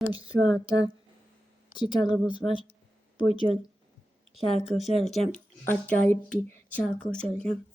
Anda kitabımız var. Bugün şarkı söyleyeceğim. Acayip bir şarkı söyleyeceğim.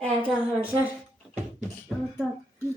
Evet arkadaşlar. Şuradan bir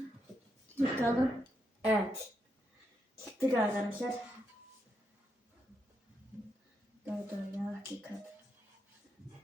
çıkalım. Evet. Çıktık arkadaşlar. Dur dur ya dikkat.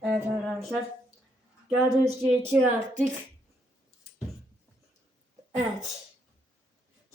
Evet arkadaşlar. Gördüğünüz gibi çıkarttık. Evet.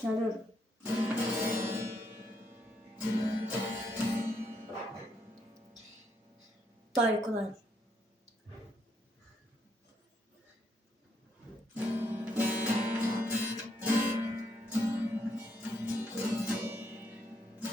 Çalıyorum. Dayıkular.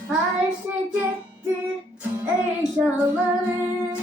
Her şey gitti eşyaları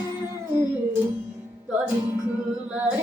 Dayıkuları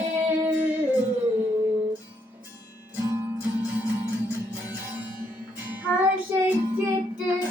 Her şey gitti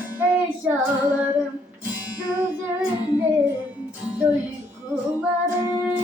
eşyalarım Gözlerim duygularım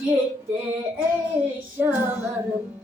Gitti eşyalarım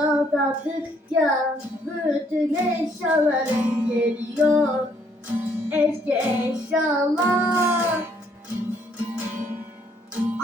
Kalkadıkça bütün eşyalarım geliyor Eski eşyalar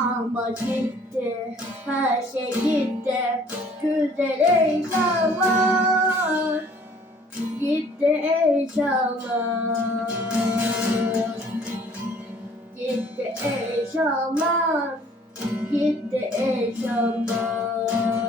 ama gitti, her şey gitti. Güzel eşyalar, gitti eşyalar. Gitti eşyalar, gitti eşyalar.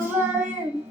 Duygularım,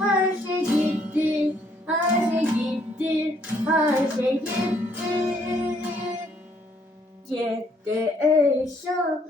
her şey gitti, her şey gitti, her şey gitti. Gitti eşyalar.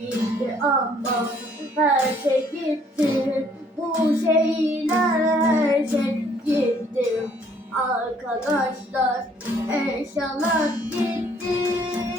Gitti ama her şey gitti. Bu şeyler her şey gitti. Arkadaşlar eşyalar gitti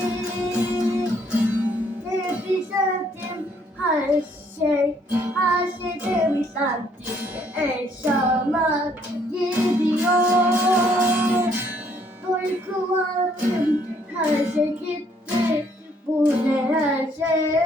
her şey Her şey temizlendim Eşyalar gidiyor Duygularım her şey gitti Bu ne her şey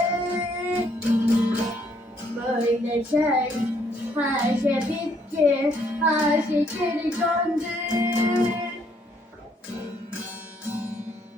Böyle şey Her şey bitti Her şey geri döndü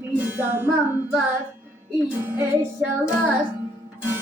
Bir zamanlar ilk eşyalar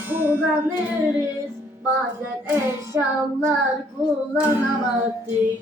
kullanırız Bazen eşyalar kullanamadık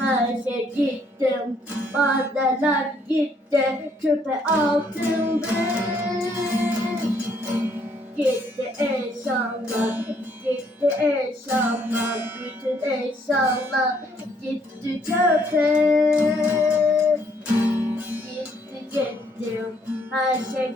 her şey gittim, badeler gitti, küpe altındı. Gitti eşyalar, gitti eşyalar, bütün eşyalar gitti çöpe.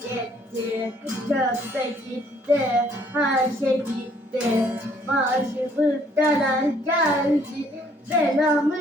Gitti, çöpe gitti, her şey gitti. Başımızdan geldi belamı.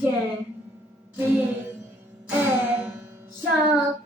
Gitti eşyalar.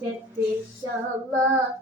Gitti eşyalar,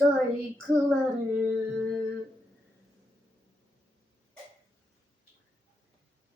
duyguları.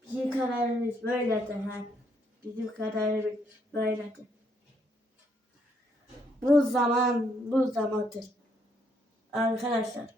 Bizim kararımız böyledir ha. Bizim kararımız böyledir. Bu zaman bu zamandır. Arkadaşlar.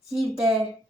Siz de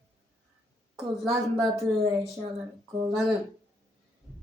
kullanmadığı eşyaları kullanın.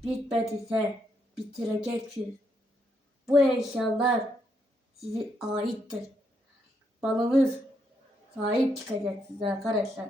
Bitmediyse bitireceksiniz. Bu eşyalar size aittir. Balınız sahip çıkacak size arkadaşlar.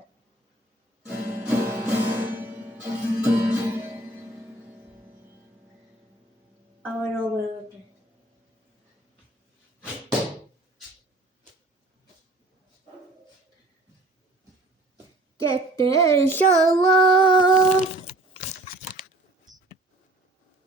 Gitti inşallah.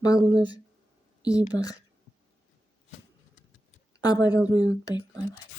Balınız iyi bak. Abone olmayı unutmayın. Bay bay.